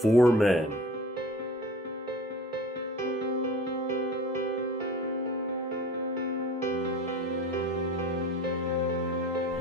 Four men.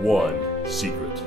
One secret.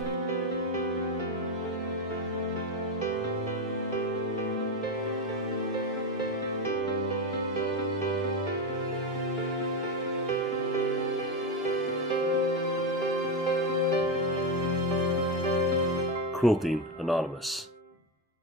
Quilting Anonymous.